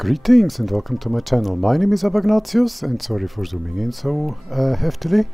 Greetings and welcome to my channel. My name is Abagnatius and sorry for zooming in so uh, heftily.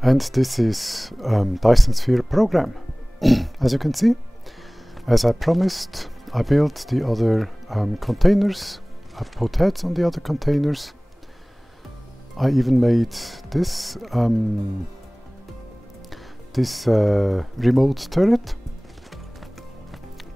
And this is um, Dyson Sphere program. as you can see, as I promised, I built the other um, containers. I put heads on the other containers. I even made this um, this uh, remote turret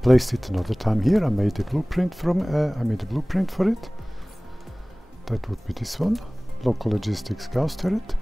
placed it another time here. I made a blueprint from uh, I made a blueprint for it. That would be this one, local logistics Gauss turret.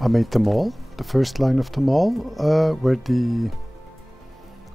I made them all, the first line of them all, uh, where the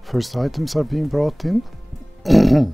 first items are being brought in.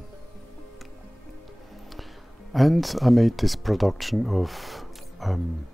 and I made this production of um,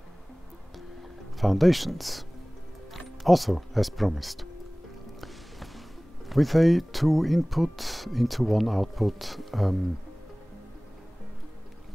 foundations also as promised. With a 2 input into 1 output um,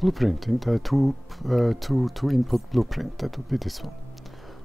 blueprint, into a two, uh, two, two input blueprint, that would be this one.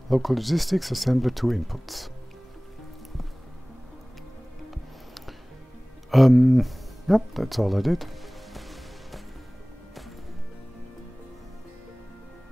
Local logistics assembler 2 inputs. Um, yep, that's all I did.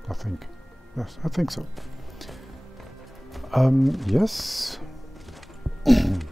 I think. Yes, I think so. Um, yes. that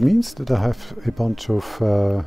means that I have a bunch of uh,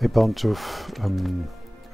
a bunch of um,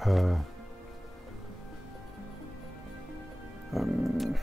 uh, um,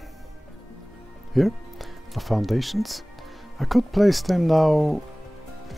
here foundations. I could place them now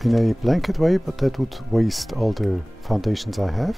in a blanket way, but that would waste all the foundations I have.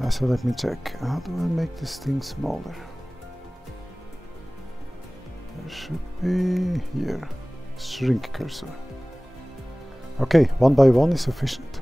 Uh, so let me check. How do I make this thing smaller? Should be here. Shrink cursor. Okay, one by one is sufficient.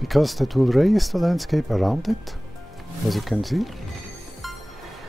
Because that will raise the landscape around it, as you can see.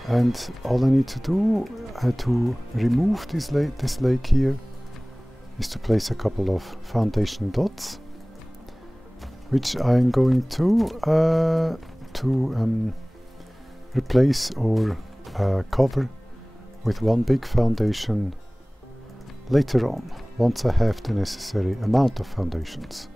And all I need to do uh, to remove this, la this lake here is to place a couple of foundation dots which I'm going to uh, to um, replace or uh, cover with one big foundation later on, once I have the necessary amount of foundations.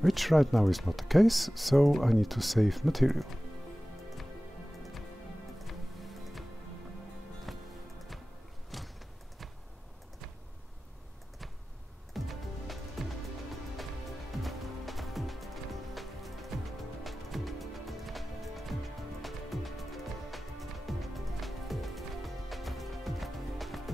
Which right now is not the case, so I need to save material.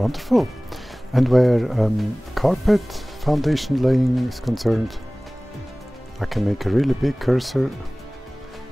Wonderful. And where um, carpet foundation laying is concerned, I can make a really big cursor,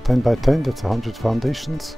10 by 10, that's 100 foundations,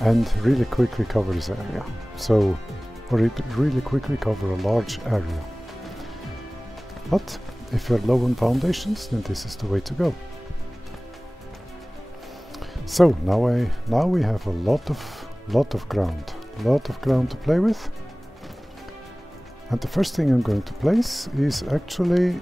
and really quickly cover this area. So, or really quickly cover a large area. But if you're low on foundations, then this is the way to go. So now I now we have a lot of lot of ground, lot of ground to play with. And the first thing I'm going to place is actually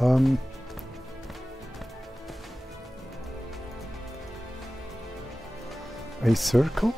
um, a circle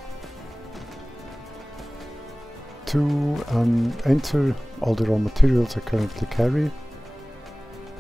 to um, enter all the raw materials I currently carry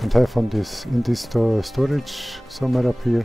and have on this in this sto storage somewhere up here.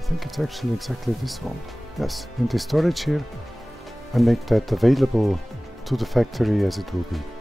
I think it's actually exactly this one. Yes, in the storage here and make that available to the factory as it will be.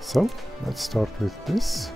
So let's start with this.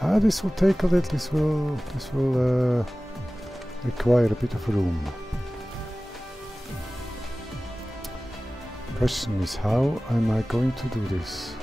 Ah, this will take a little. This will this will uh, require a bit of room. Question is how am I going to do this?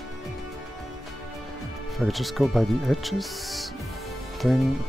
If I just go by the edges, then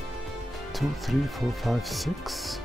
two, three, four, five, six.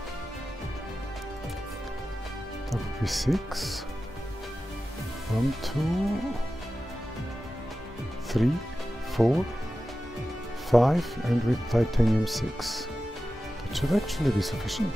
That would be six. One, two, three, four, five, and with titanium six. That should actually be sufficient.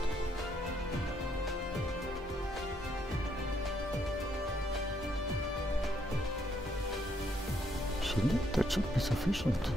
Shouldn't it? That should be sufficient.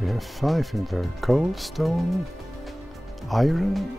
We have five in there. Coal, stone, iron,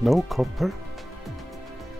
no copper,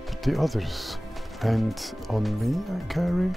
but the others. And on me I carry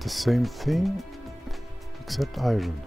the same thing except iron.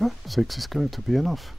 Ah, six is going to be enough.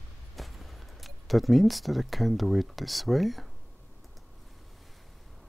That means that I can do it this way.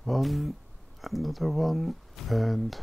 One, another one, and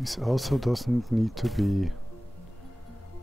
this also doesn't need to be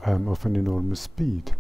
um, of an enormous speed.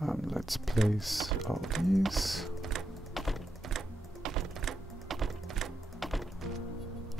Um, let's place all these.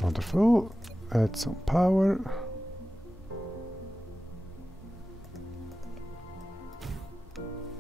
Wonderful. Add some power.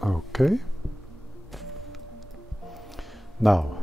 Okay. Now,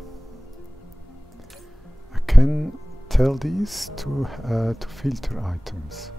I can tell these to, uh, to filter items.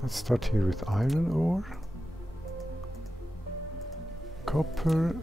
Let's start here with iron ore, copper,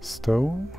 stone,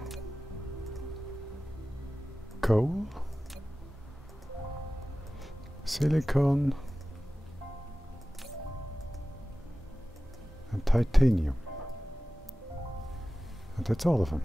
coal, silicon, and titanium. And that's all of them.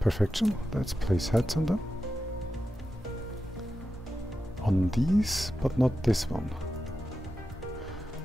Perfection. Let's place heads on them. On these, but not this one.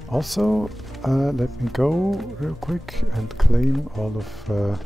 Also, uh, let me go real quick and claim all of... Uh,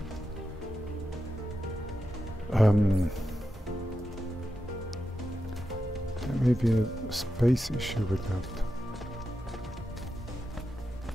um, there may be a space issue with that.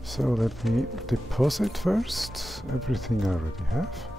So let me deposit first everything I already have.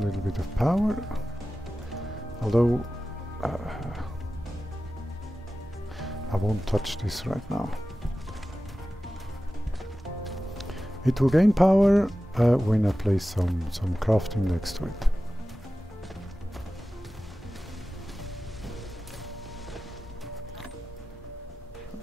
Little bit of power. Although uh, I won't touch this right now. It will gain power uh, when I place some, some crafting next to it.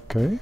Okay.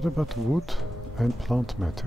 What about wood and plant matter?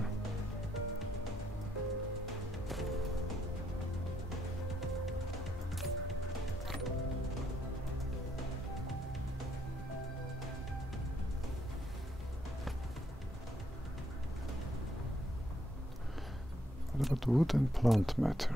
What about wood and plant matter?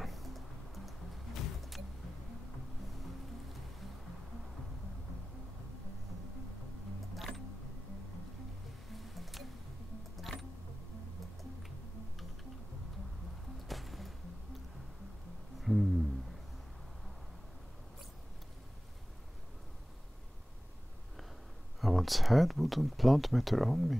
Plant matter on me.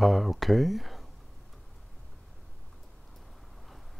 Uh, okay.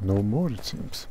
No more it seems.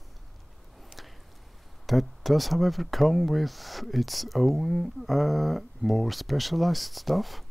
That does however come with its own uh, more specialized stuff.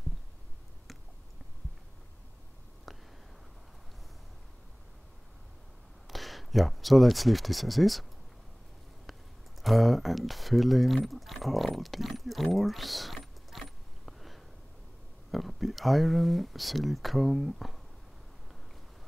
Yeah, so let's leave this as is. Uh, and fill in all the ores. That would be iron, silicon.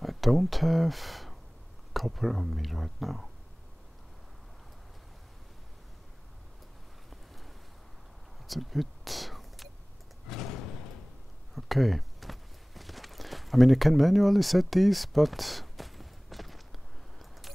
I don't have copper on me right now. It's a bit... Okay. I mean, I can manually set these, but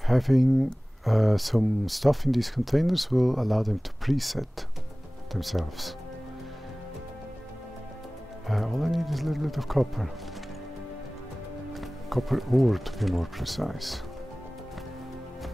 having uh, some stuff in these containers will allow them to preset themselves. Uh, all I need is a little bit of copper. Copper ore to be more precise.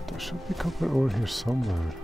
There should be copper ore here somewhere.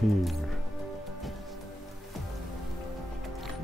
Here.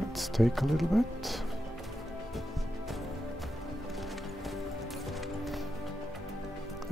Let's take a little bit.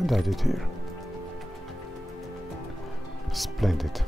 And add it here. Splendid.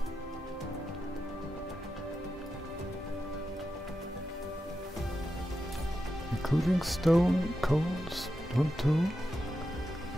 Including stone, coals, one, two,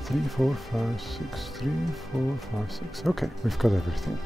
three, four, five, six, three, four, five, six. Okay, we've got everything.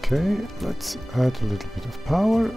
Okay, let's add a little bit of power.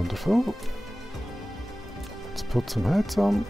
Wonderful. Let's put some heads on.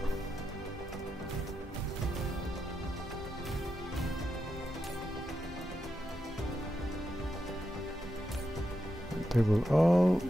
They will all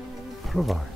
provide.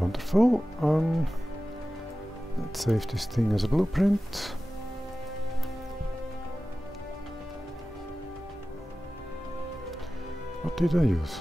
Wonderful. Um, save this thing as a blueprint. What did I use?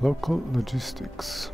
Local logistics.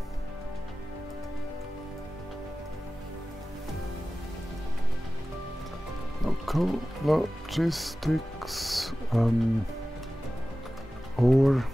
Local logistics um, or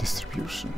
distribution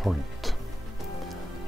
point.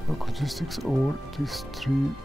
Logistics or distribution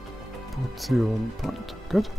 point. Good.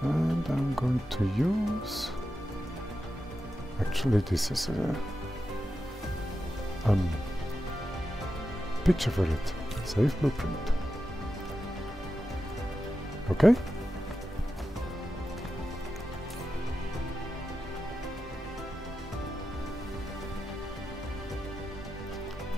And I'm going to use actually this is a um, picture for it. Save blueprint. Okay.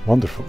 Wonderful.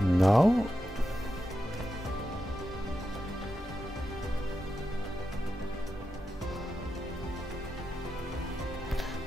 Now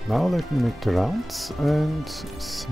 Now let me make the rounds and see.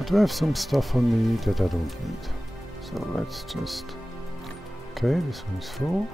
I do have some stuff on me that I don't need. So let's just... Okay, this one's full.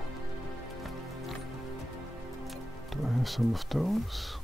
Do I have some of those?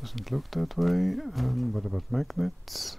Doesn't look that way. Um, what about magnets?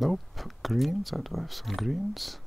Nope. Greens, I do have some greens.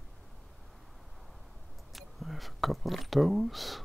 I have a couple of those.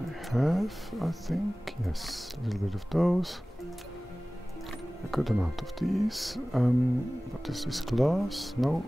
I have, I think, yes, a little bit of those. A good amount of these. Um, what is this glass? No.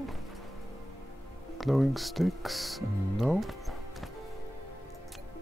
Glowing sticks? No.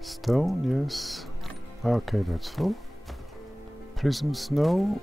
Stone, yes. Okay, that's full. Prisms, no.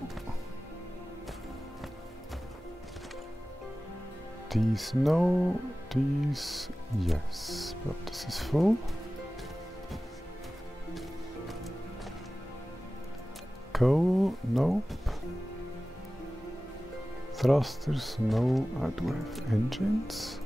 These, no. These, yes. But this is full. Coal, nope. Thrusters, no. I do have engines.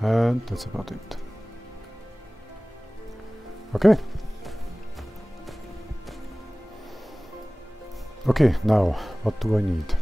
And that's about it. Okay. Okay, now, what do I need?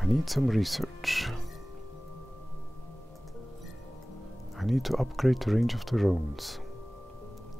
I need some research. Need to upgrade the range of the drones.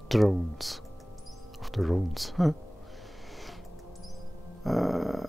Drones. Of the drones. Huh. Uh,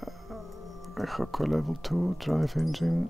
Echo level 2 drive engine.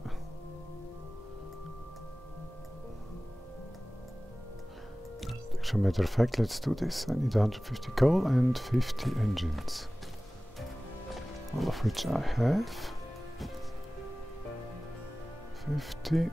As a matter of fact, let's do this. I need 150 coal and 50 engines. all of which I have. 50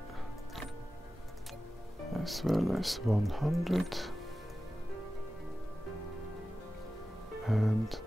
as well as 100 and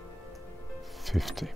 50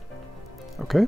okay.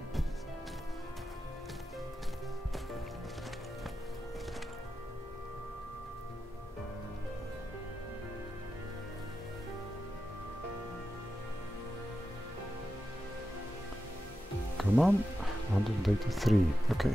Come on. 183 okay.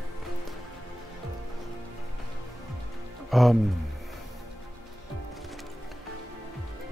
Um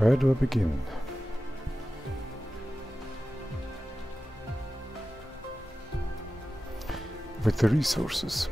where do I begin with the resources.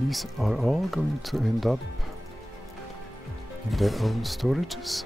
These are all going to end up in their own storages.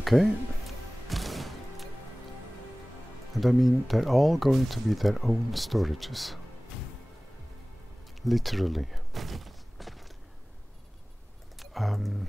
Okay. And I mean, they're all going to be their own storages. Literally. Um,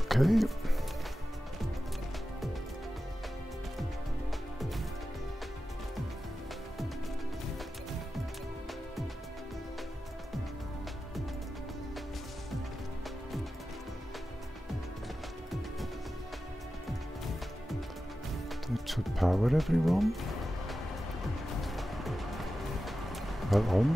okay.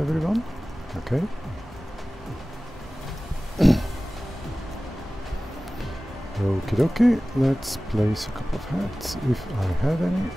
Everyone. Okay. Okie dokie, let's place a couple of hats, if I have any.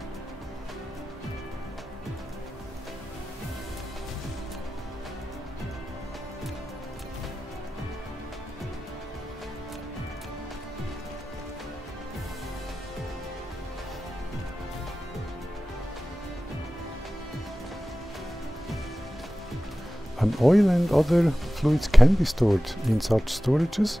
And oil and other fluids can be stored in such storages,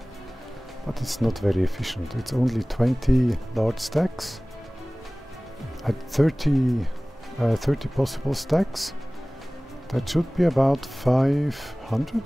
but it's not very efficient. It's only 20 large stacks. At 30, uh, 30 possible stacks, that should be about 500.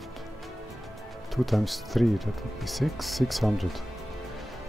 2 times 3, that would be 6, 600.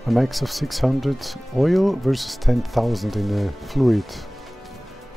A max of 600 oil versus 10,000 in a fluid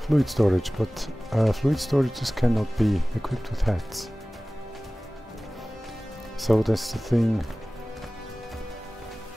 fluid storage, but uh, fluid storages cannot be equipped with hats. So that's the thing,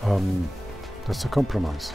um, that's a compromise.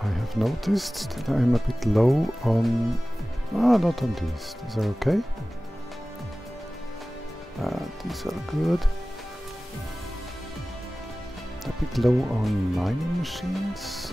I have noticed that I'm a bit low on, ah, not on these, these are okay. Uh, these are good bit low on mining machines.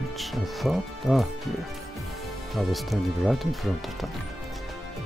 Which I thought... Ah, here. I was standing right in front of them.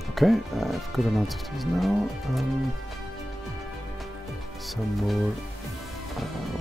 Okay, I have good amounts of these now. Um, some more uh,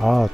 Ah,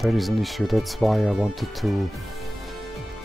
there is an issue. That's why I wanted to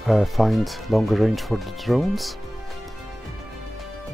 uh, find longer range for the drones.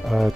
Uh,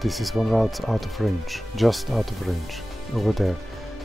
this is one route out of range, just out of range, over there.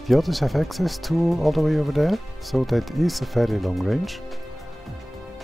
The others have access to all the way over there, so that is a fairly long range.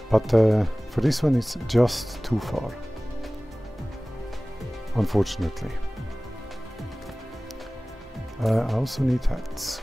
But uh, for this one it's just too far. Unfortunately. Uh, I also need hats.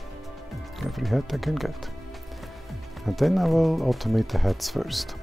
Every hat I can get. And then I will automate the hats first.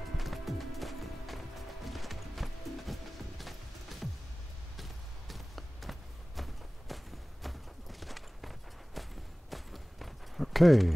Okay.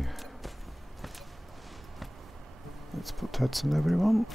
Let's put heads on everyone.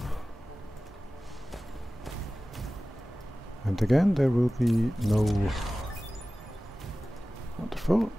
And again, there will be no... Wonderful.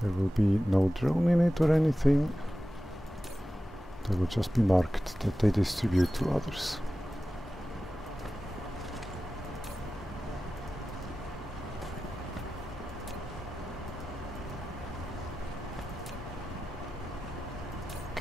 There will be no drone in it or anything. They will just be marked that they distribute to others.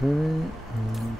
Okay, and...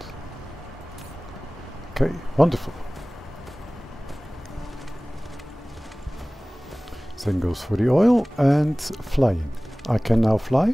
Okay, wonderful. Same goes for the oil and flying. I can now fly.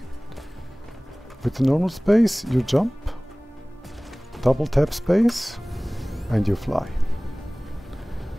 With the normal space, you jump, double tap space, and you fly.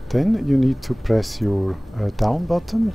Then you need to press your uh, down button.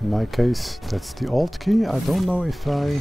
In my case, that's the Alt key. I don't know if I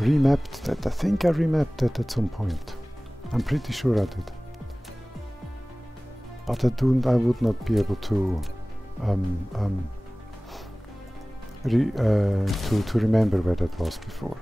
remapped that. I think I remapped that at some point. I'm pretty sure I did. But I, don't, I would not be able to um, um, re, uh, to, to remember where that was before.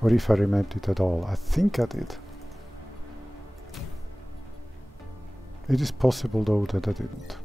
Or if I remembered it at all. I think I did. It is possible though that I didn't.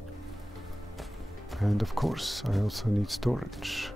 And of course I also need storage.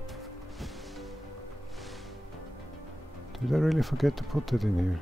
Did I really forget to put that in here?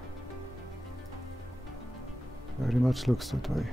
Very much looks that way.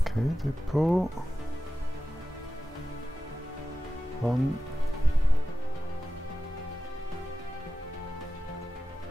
Okay, depot. One.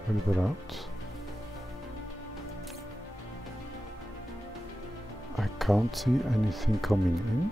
Deliver out. Can't see anything coming in.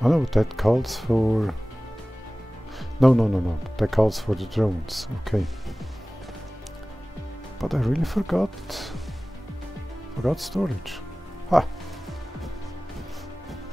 Oh no, that calls for... No, no, no, no, that calls for the drones, okay. But I really forgot... Forgot storage. Ha!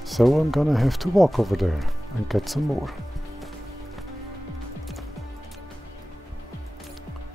So I'm gonna have to walk over there and get some more.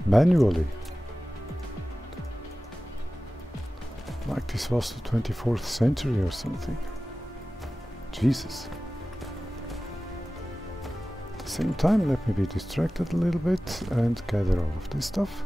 Manually. Like this was the 24th century or something. Jesus. At the same time, let me be distracted a little bit and gather all of this stuff.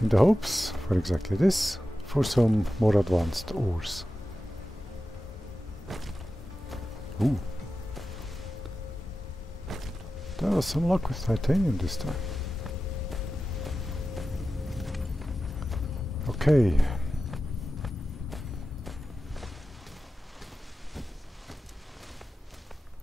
In the hopes, for exactly this, for some more advanced ores. Ooh. There was some luck with titanium this time. Okay.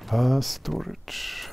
Uh, storage.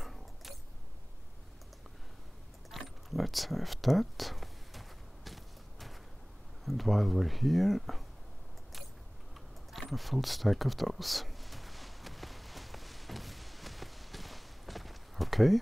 Let's have that. And while we're here, a full stack of those. Okay.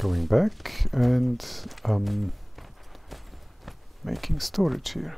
Going back and um, making storage here.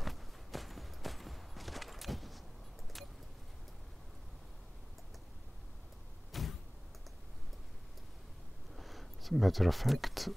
As a matter of fact,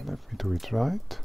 let me do it right.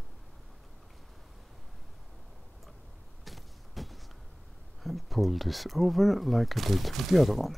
And pull this over like I did with the other one.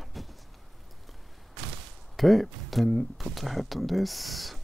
Okay, then put the head on this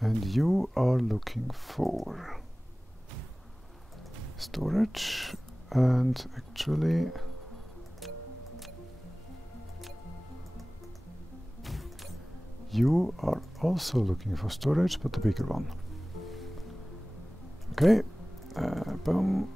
and you are looking for storage and actually you are also looking for storage but the bigger one. Okay uh, boom.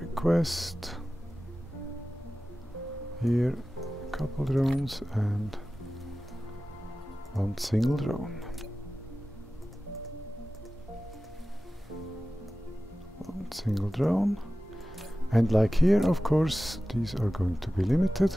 Request. Here couple drones and one single drone single drone. And like here of course these are going to be limited.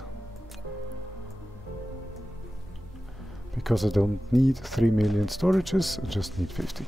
Because I don't need 3 million storages I just need 50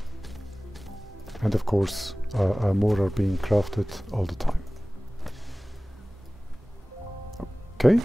and of course uh, uh, more are being crafted all the time. Okay.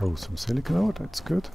Oh, some silicon ore, that's good.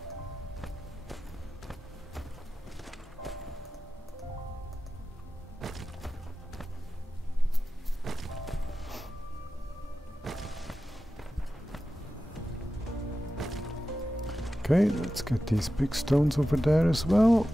Okay, let's get these big stones over there as well.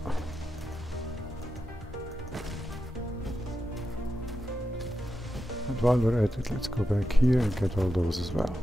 And while we're at it, let's go back here and get all those as well.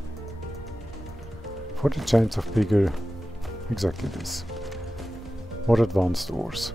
For the chance of bigger, exactly this. More advanced ores.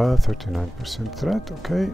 Ah, 39% threat, okay.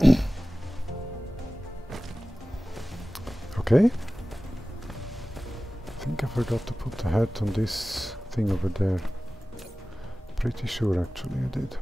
okay. I think I forgot to put the hat on this thing over there. Pretty sure actually I did.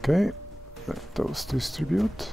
Okay, let those distribute.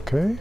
Okay.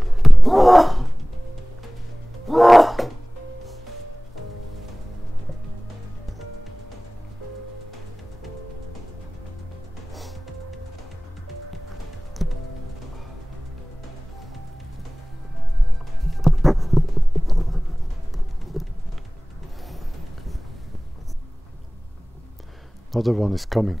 Another one is coming.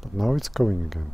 But now it's going again.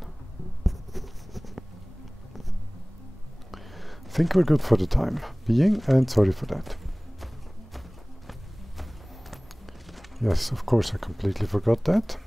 I think we're good for the time being and sorry for that. Yes, of course I completely forgot that.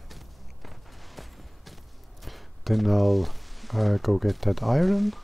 Then I'll uh, go get that iron.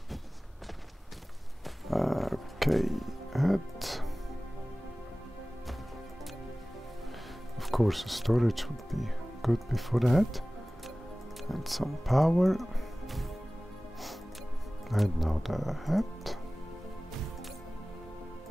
Uh, okay, hat. Course, storage would be good before that. And some power. And now the hat.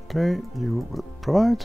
Okay, you will provide.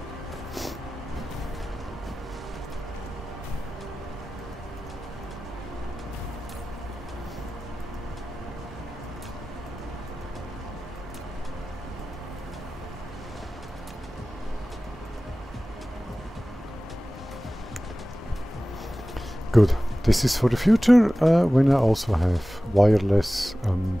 Good. This is for the future uh, when I also have wireless um,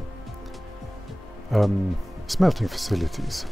um, smelting facilities.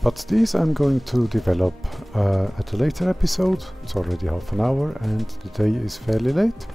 But these I'm going to develop uh, at a later episode. It's already half an hour and the day is fairly late.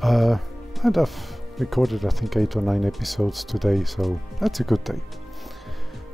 Uh, and I've recorded I think 8 or 9 episodes today, so that's a good day.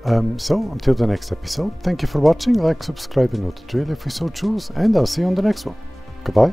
Um, so, until the next episode, thank you for watching, like, subscribe and know the drill if you so choose, and I'll see you on the next one. Goodbye.